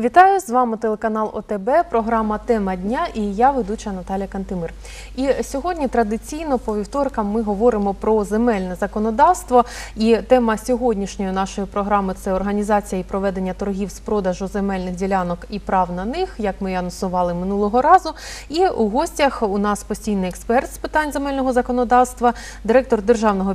Вітаю з вами телеканал ОТБ, програма Тема дня і я ведуча Наталя Кантимир. І сьогодні традиційно по вівторкам ми говоримо про земельне законодавство. І тема сьогоднішньої нашої програми це організація і проведення торгів з продажу земельних ділянок і прав на них, як ми анонсували минулого разу. І у гостях у нас постійний експерт з питань земельного законодавства, директор державного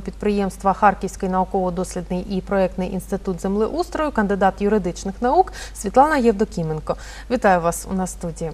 підприємства Харківський науково-дослідний і проєктний інститут землеустрою, кандидат юридичних наук Світлана Євдокіменко. Вітаю вас у нас студії.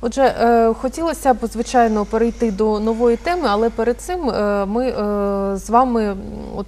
Отже, е, хотілося б звичайно перейти до нової теми, але перед цим е, ми е, з вами от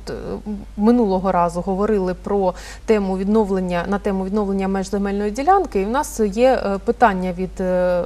минулого разу говорили про тему відновлення на тему відновлення меж земельної ділянки. І в нас є питання від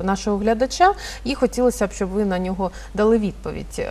нашого глядача, і хотілося б, щоб ви на нього дали відповідь.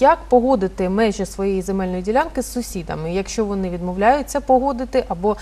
Як погодити межі своєї земельної ділянки з сусідами, якщо вони відмовляються погодити або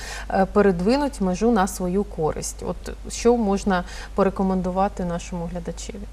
передвинуть межу на свою користь? От що можна порекомендувати нашому глядачеві?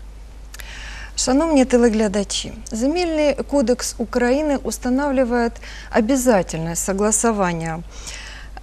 Шановні телеглядачі, Земельний кодекс України устанавливает обязательное согласование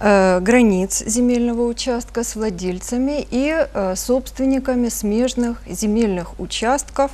э, границ земельного участка с владельцами и э, собственниками смежных земельных участков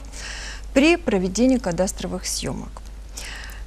при проведении кадастровых съемок.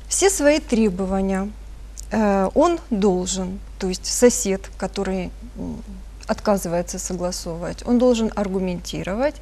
Все свои требования э, он должен, то есть сосед, который м, отказывается согласовывать, он должен аргументировать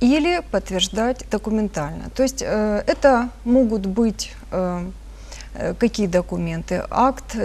или подтверждать документально. То есть э, это могут быть э, э, какие документы? Акт,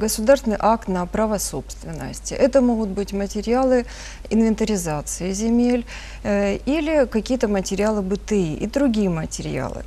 государственный акт на право собственности. Это могут быть материалы инвентаризации земель или какие-то материалы БТИ и другие материалы.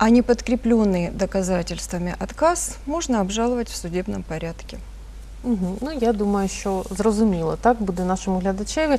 А не подкрепленный доказательствами отказ можно обжаловать в судебном порядке. Угу. Ну я думаю, що зрозуміло, так буде нашому глядачеві.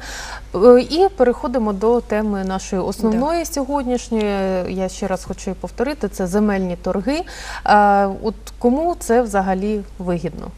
Е, І переходимо до теми нашої основної сьогоднішньої. Я ще раз хочу її повторити: це земельні торги. Е, От кому це взагалі вигідно?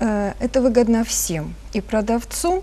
Э, Это выгодно всем, и продавцу,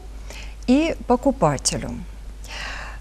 и покупателю.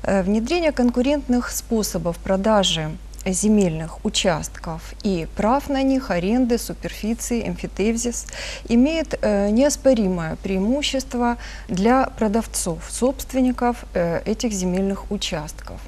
Э, Внедрение конкурентных способов продажи земельных участков и прав на них, аренды, суперфиции, эмфитевзис, имеет э, неоспоримое преимущество для продавцов, собственников э, этих земельных участков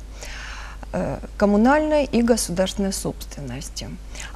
э, коммунальной и государственной собственности.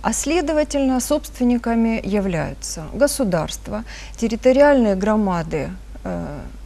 А следовательно, собственниками являются государство, территориальные громады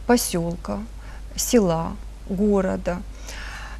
поселка, села, города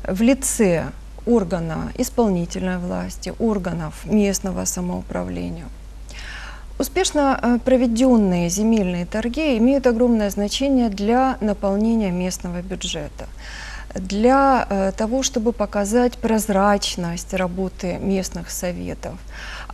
в лице органа исполнительной власти, органов местного самоуправления. Успешно э, проведенные земельные торги имеют огромное значение для наполнения местного бюджета, для э, того, чтобы показать прозрачность работы местных советов.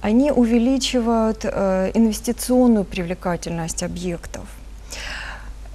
Они увеличивают э, инвестиционную привлекательность объектов.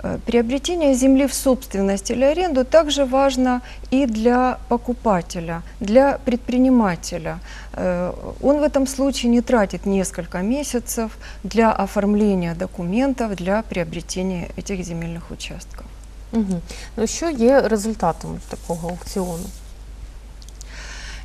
Э, Приобретение земли в собственность или аренду также важно и для покупателя, для предпринимателя. Э, Он в этом случае не тратит несколько месяцев для оформления документов для приобретения этих земельных участков. Угу. Ну що є результатом такого аукціону?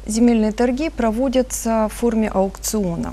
Земельные торги проводятся в форме аукциона.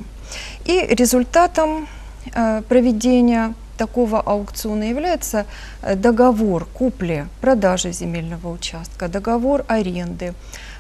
И результатом э, проведения такого аукциона является э, договор купли-продажи земельного участка, договор аренды,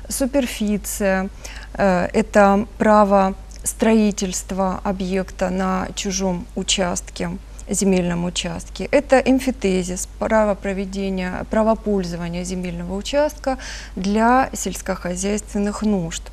суперфиция, э, это право строительства объекта на чужом участке, земельном участке. Это эмфитезис, право проведения, право пользования земельного участка для сельскохозяйственных нужд.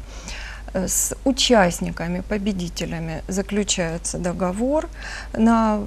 Э, С участниками, победителями заключается договор на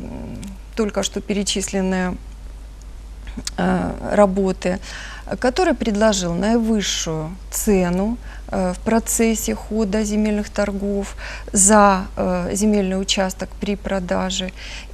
только что перечисленные э, работы, который предложил наивысшую цену э, в процессе хода земельных торгов за э, земельный участок при продаже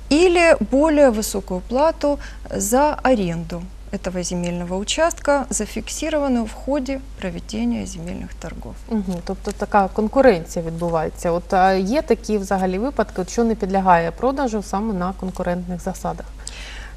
или более высокую плату за аренду этого земельного участка, зафиксированную в ходе проведения земельных торгов. Угу. Тобто така конкуренція відбувається. От а є такі взагалі випадки, от, що не підлягає продажу саме на конкурентних засадах.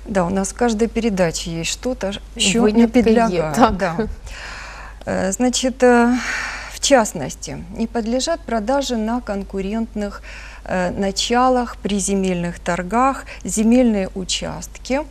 Да, у нас в каждой передаче есть что-то, что не Винятки є, подлягает. так. Да. Э, Значит, э, в в частности, не подлежат продаже на конкурентных э, началах при земельных торгах земельные участки э,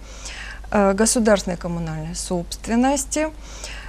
государственной коммунальной собственности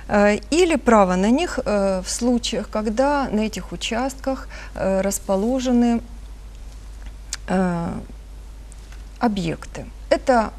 э, или право на них э, в случаях, когда на этих участках э, расположены э, объекты. Это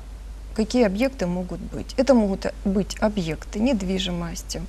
какие объекты могут быть? Это могут быть объекты недвижимости,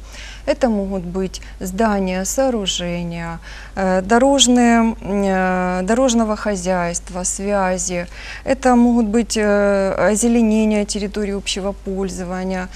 это могут быть здания, сооружения, э, дорожные, э, дорожного хозяйства, связи, это могут быть э, озеленение территории общего пользования.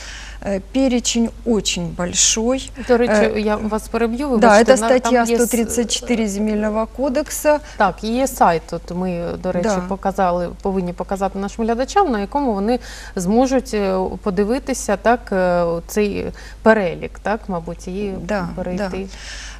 Э, Перечень очень большой. До речі, Е, я вас переб'ю. да, вибачте, это на- статья там є с- 134 Земельного кодекса. Так, є сайт. От ми, до речі, Да. показали, повинні показати нашим глядачам, на якому вони зможуть е, подивитися так е, цей перелік, так, мабуть, і Да, перейти.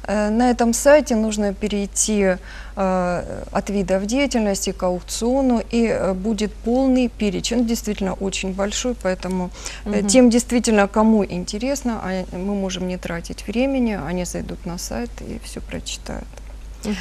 Э, На этом сайте нужно перейти э, от видов деятельности к аукциону, и э, будет полный перечень. Он действительно очень большой, поэтому э, Мгм. тем действительно, кому интересно, а мы можем не тратить времени, они зайдут на сайт и все прочитают. Мгм.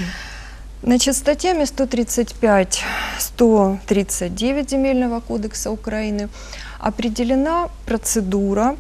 Значит, статьями 135, 139 Земельного кодекса Украины определена процедура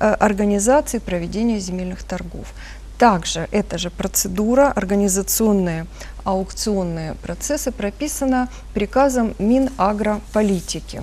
э, организации проведения земельных торгов. Также эта же процедура, организационные аукционные процессы прописана приказом Минагрополитики.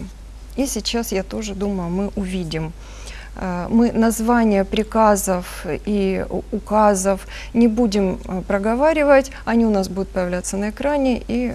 И сейчас, я тоже думаю, мы увидим мы названия приказов и у- указов не будем э, проговаривать, они у нас будут появляться на экране и э,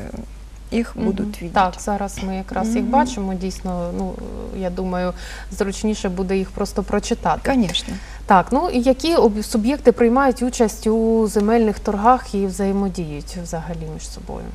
их Мгм. будут видеть. Так, зараз ми якраз їх Мгм. бачимо. Дійсно, ну я думаю, зручніше буде їх просто прочитати. Конечно. Так, ну і які об- суб'єкти приймають участь у земельних торгах і взаємодіють взагалі між собою?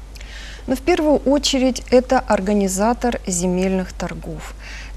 Но в первую очередь это организатор земельных торгов.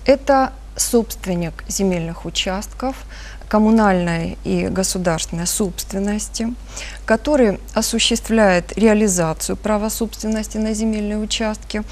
Это собственник земельных участков, коммунальной и государственной собственности, который осуществляет реализацию права собственности на земельные участки,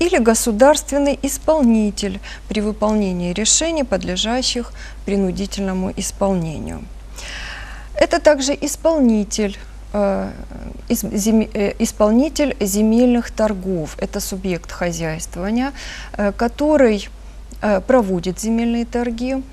или государственный исполнитель при выполнении решений, подлежащих принудительному исполнению. Это также исполнитель э, э, исполнитель земельных торгов. Это субъект хозяйствования, э, который проводит земельные торги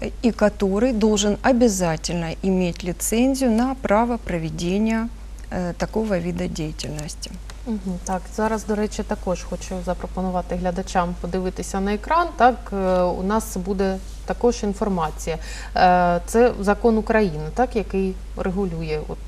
э, и который должен обязательно иметь лицензию на право проведения э, такого вида деятельности. Угу, так, зараз, до речі, також хочу запропонувати глядачам подивитися на екран. Так, е, у нас буде також інформація. Е, Це закон України, так, який регулює от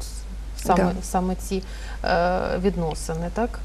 саме, Да. саме ці е, відносини, так?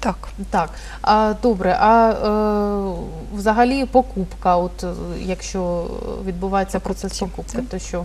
Так. Так, а добре, а е, взагалі покупка, от е, якщо відбувається процес Покупці, покупки, да. то що?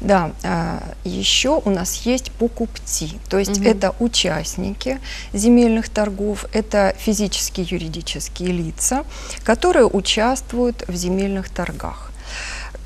Да, а, еще у нас есть покупцы, то есть Мгм. это участники земельных торгов, это физические юридические лица, которые участвуют в земельных торгах.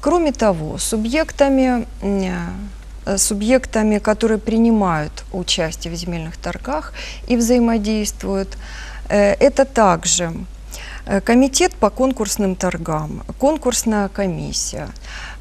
Кроме того, субъектами, м, э, субъектами, которые принимают участие в земельных торгах и взаимодействуют, э, это также э, комитет по конкурсным торгам, конкурсная комиссия,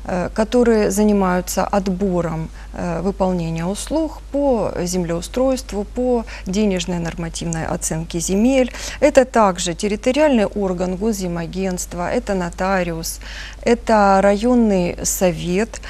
э, которые занимаются отбором э, выполнения услуг по землеустройству, по денежной нормативной оценке земель. Это также территориальный орган госземагентства, это нотариус, это районный совет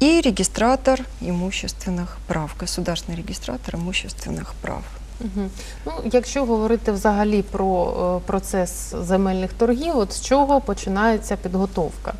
и регистратор имущественных прав, государственный регистратор имущественных прав. Угу. Ну, якщо говорити взагалі про е, процес земельних торгів, от з чого починається підготовка?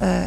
Э,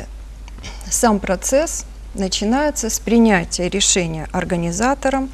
Сам процесс начинается с принятия решения организатором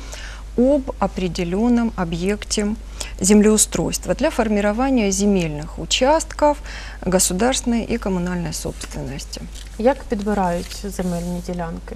об определенном объекте землеустройства для формирования земельных участков государственной и коммунальной собственности. Як підбирають земельні ділянки?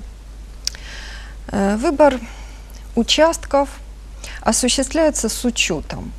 Э, Выбор участков осуществляется с учетом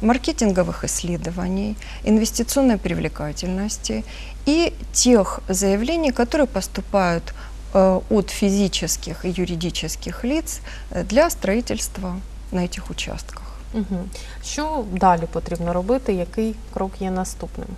маркетинговых исследований, инвестиционной привлекательности и тех заявлений, которые поступают э, от физических и юридических лиц э, для строительства на этих участках. Угу. Що далі потрібно робити? Який крок є наступним?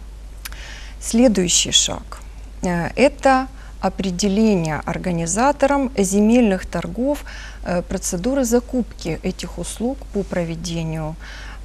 Следующий шаг э, – это определения организатором земельных торгов э, процедуры закупки этих услуг по проведению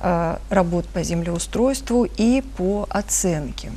э, работ по землеустройству и по оценке.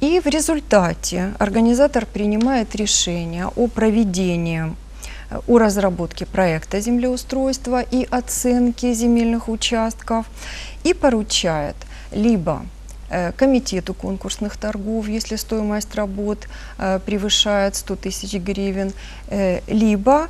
И в результате организатор принимает решение о проведении, э, о разработке проекта землеустройства и оценки земельных участков и поручает либо э, комитету конкурсных торгов, если стоимость работ э, превышает 100 тысяч гривен, э, либо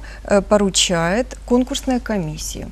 поручает конкурсной комиссии,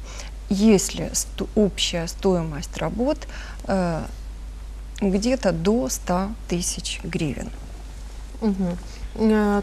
если общая стоимость работ где-то до 100 тысяч гривен. Угу.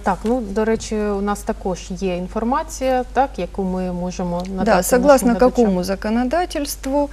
Так, ну до речі, у нас також є інформація, так, яку ми можемо надати. Да, нашим согласно глядачам. какому законодательству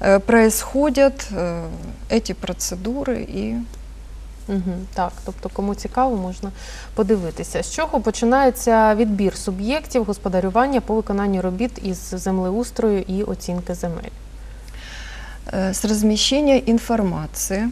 э, происходят э, эти процедуры и Угу, так, тобто, кому цікаво, можна подивитися. З чого починається відбір суб'єктів господарювання по виконанню робіт із землеустрою і оцінки земель? э, с размещения информации э,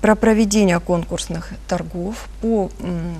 про проведение конкурсных торгов по м,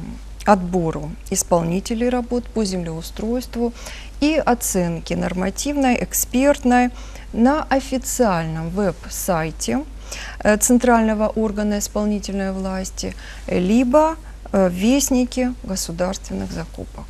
отбору исполнителей работ по землеустройству и оценки нормативной, экспертной на официальном веб-сайте э, Центрального органа исполнительной власти, э, либо э, в вестнике государственных закупок.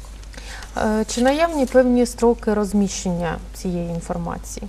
Е, Чи наявні певні строки розміщення цієї інформації?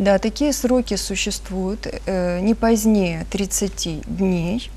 Да, такие сроки существуют э, не позднее 30 дней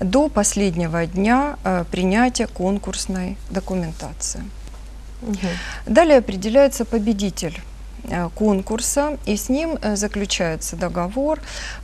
до последнего дня э, принятия конкурсной документации. Угу. Далее определяется победитель э, конкурса, и с ним э, заключается договор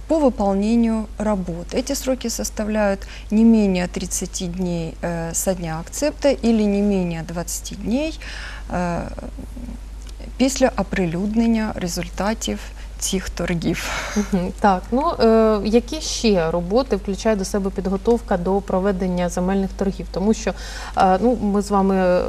по выполнению работ. Эти сроки составляют не менее 30 дней э, со дня акцепта или не менее 20 дней э, після оприлюднення результатів цих торгів. Мгм, Так, ну е, які ще роботи включає до себе підготовка до проведення земельних торгів? Тому що е, ну, ми з вами е,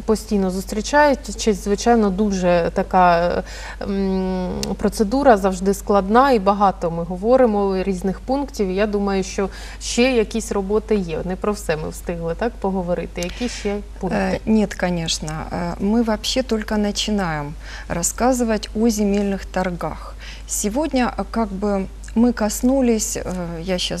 постійно зустрічаючись, звичайно, дуже така е, м, процедура завжди складна і багато ми говоримо різних пунктів. І Я думаю, що ще якісь роботи є. Не про все ми встигли так поговорити. Які ще пункти? Э, Нет, конечно. Э, Мы вообще только начинаем рассказывать о земельных торгах. Сегодня э, как бы мы коснулись, э, я сейчас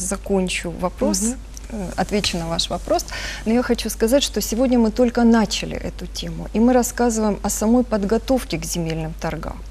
закончу вопрос, э, отвечу на ваш вопрос, но я хочу сказать, что сегодня мы только начали эту тему, и мы рассказываем о самой подготовке к земельным торгам.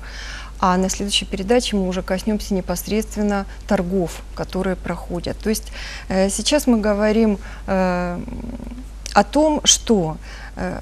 А на следующей передаче мы уже коснемся непосредственно торгов, которые проходят. То есть э, сейчас мы говорим э, о том, что э,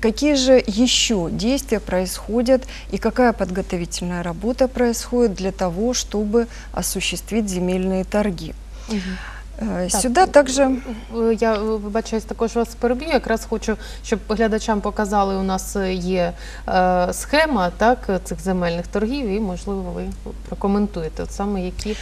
какие же еще действия происходят и какая подготовительная работа происходит для того, чтобы осуществить земельные торги. Мгм. Э, Так, Сюда также Е, Я е, вибачаюсь, також вас переб'ю. Якраз хочу, щоб глядачам показали, у нас е, є е, схема так, цих земельних торгів, і можливо ви прокоментуєте, от саме які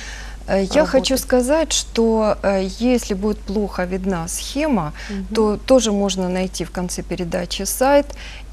э, я хочу сказать, что э, если будет плохо видна схема, угу. то тоже можно найти в конце передачи сайт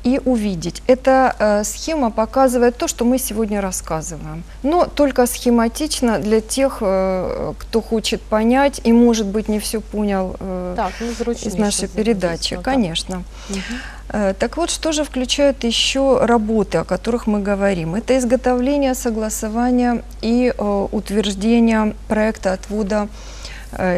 и увидеть. Эта э, схема показывает то, что мы сегодня рассказываем, но только схематично для тех, э, кто хочет понять и, может быть, не все понял э, так, ну, зручніше, из нашей звісно, передачи, так. конечно. Мгм. Э, Так вот, что же включают еще работы, о которых мы говорим? Это изготовление, согласование и э, утверждение проекта отвода э,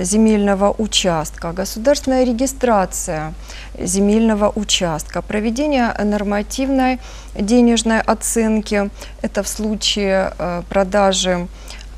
земельного участка, государственная регистрация земельного участка, проведение нормативной денежной оценки, это в случае э, продажи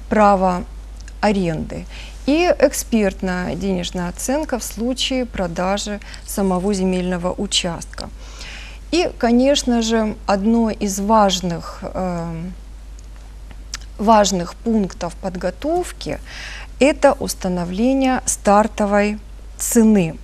права аренды, и экспертная денежная оценка в случае продажи самого земельного участка. И, конечно же, одно из важных, э, важных пунктов подготовки – это установление стартовой цены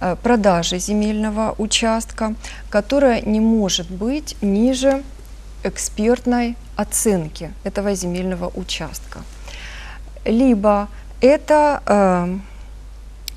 э, продажи земельного участка, которая не может быть ниже экспертной оценки этого земельного участка. Либо это э,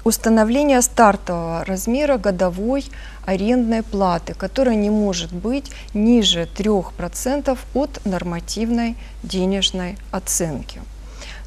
установление стартового размера годовой арендной платы, которая не может быть ниже 3% от нормативной денежной оценки.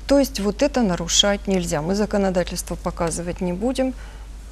То есть вот это нарушать нельзя. Мы законодательство показывать не будем,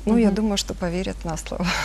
Ну, я Мгм. думаю, что поверят на слово.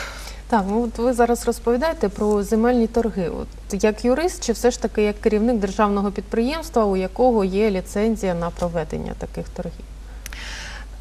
Так, ну от ви зараз розповідаєте про земельні торги. От як юрист, чи все ж таки як керівник державного підприємства, у якого є ліцензія на проведення таких торгів?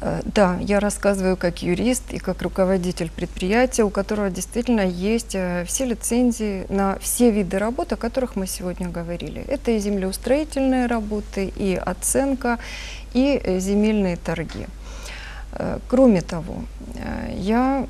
Э, Да, я рассказываю как юрист и как руководитель предприятия, у которого действительно есть э, все лицензии на все виды работ, о которых мы сегодня говорили. Это и землеустроительные работы, и оценка, и э, земельные торги. Кроме того, я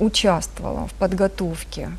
участвовала в подготовке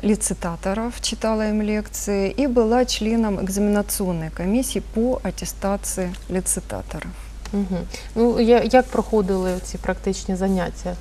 лицитаторов, читала им лекции и была членом экзаменационной комиссии по аттестации лицитаторов. Угу. Ну я, як проходили ці практичні заняття?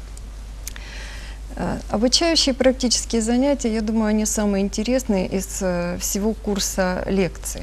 Э, Обучающие практические занятия, я думаю, они самые интересные из э, всего курса лекций.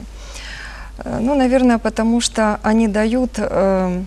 Э, Ну, наверное, потому что они дают э,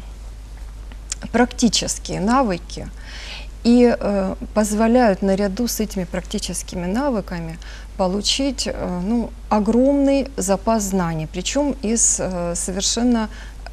практические навыки и э, позволяют наряду с этими практическими навыками получить э, ну, огромный запас знаний, причем из э, совершенно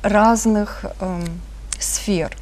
разных эм, сфер.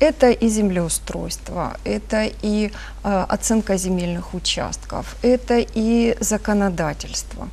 Это и землеустройство, это и э, оценка земельных участков, это и законодательство,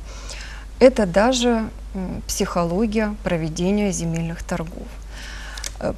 это даже м, психология проведения земельных торгов.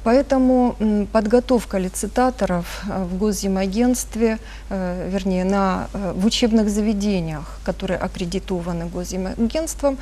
Поэтому подготовка лицитаторов э, в госземагентстве, э, вернее, на, э, в учебных заведениях, которые аккредитованы госземагентством,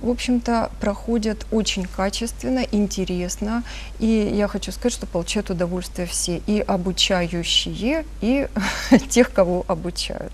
в общем-то, проходят очень качественно, интересно. И я хочу сказать, что получают удовольствие все, и обучающие, и тех, кого обучают.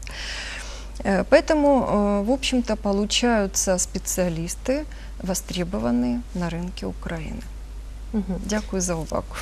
Поэтому, в общем-то, получаются специалисты, востребованные на рынке Украины. Дякую за увагу.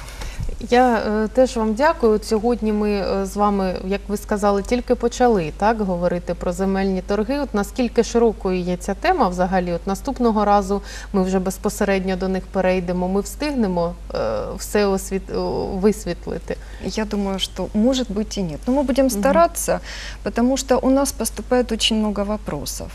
Я е, теж вам дякую. От Сьогодні ми е, з вами, як ви сказали, тільки почали так говорити про земельні торги. От наскільки широкою є ця тема взагалі? От наступного разу ми вже безпосередньо до них перейдемо. Ми встигнемо е, все освіт... о, висвітлити. Я думаю, что может быть и нет. Но мы будем Мгм. стараться, потому что у нас поступает очень много вопросов.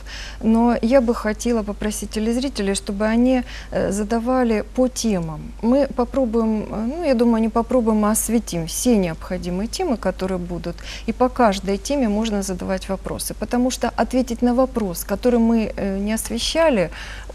Но я бы хотела попросить телезрителей, чтобы они э, задавали по темам. Мы попробуем, э, ну, я думаю, не попробуем, а осветим все необходимые темы, которые будут. И по каждой теме можно задавать вопросы. Потому что ответить на вопрос, который мы э, не освещали,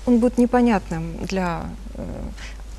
он будет непонятным для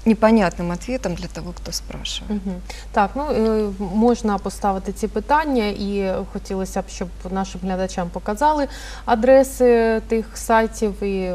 э, непонятным ответом для того, кто спрашивает. Угу. Так, ну е, можна поставити ці питання, і хотілося б, щоб нашим глядачам показали адреси тих сайтів і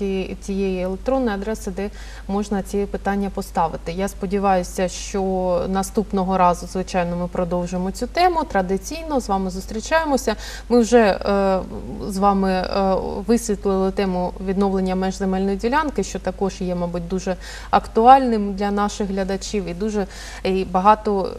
е, тієї електронної адреси, де можна ці питання поставити. Я сподіваюся, що наступного разу, звичайно, ми продовжимо цю тему. Традиційно з вами зустрічаємося. Ми вже е, з вами е, висвітлили тему відновлення меж земельної ділянки, що також є, мабуть, дуже актуальним для наших глядачів і дуже і багато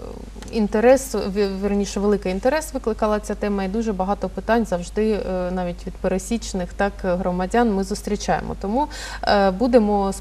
інтересу, ві- вірніше, великий інтерес викликала ця тема, і дуже багато питань завжди, е, навіть від пересічних так громадян, ми зустрічаємо. Тому е, будемо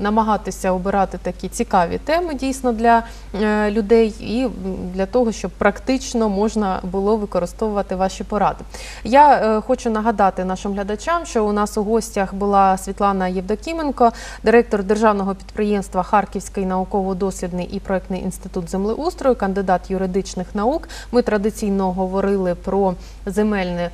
намагатися обирати такі цікаві теми дійсно для е, людей і для того, щоб практично можна було використовувати ваші поради. Я хочу нагадати нашим глядачам, що у нас у гостях була Світлана Євдокіменко, директор державного підприємства Харківський науково-дослідний і проектний інститут землеустрою, кандидат юридичних наук. Ми традиційно говорили про земельне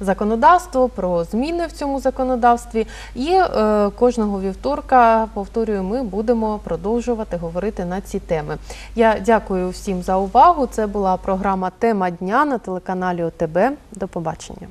законодавство, про зміни в цьому законодавстві. І е, кожного вівторка, повторюю, ми будемо продовжувати говорити на ці теми. Я дякую всім за увагу. Це була програма Тема дня на телеканалі ОТБ. До побачення.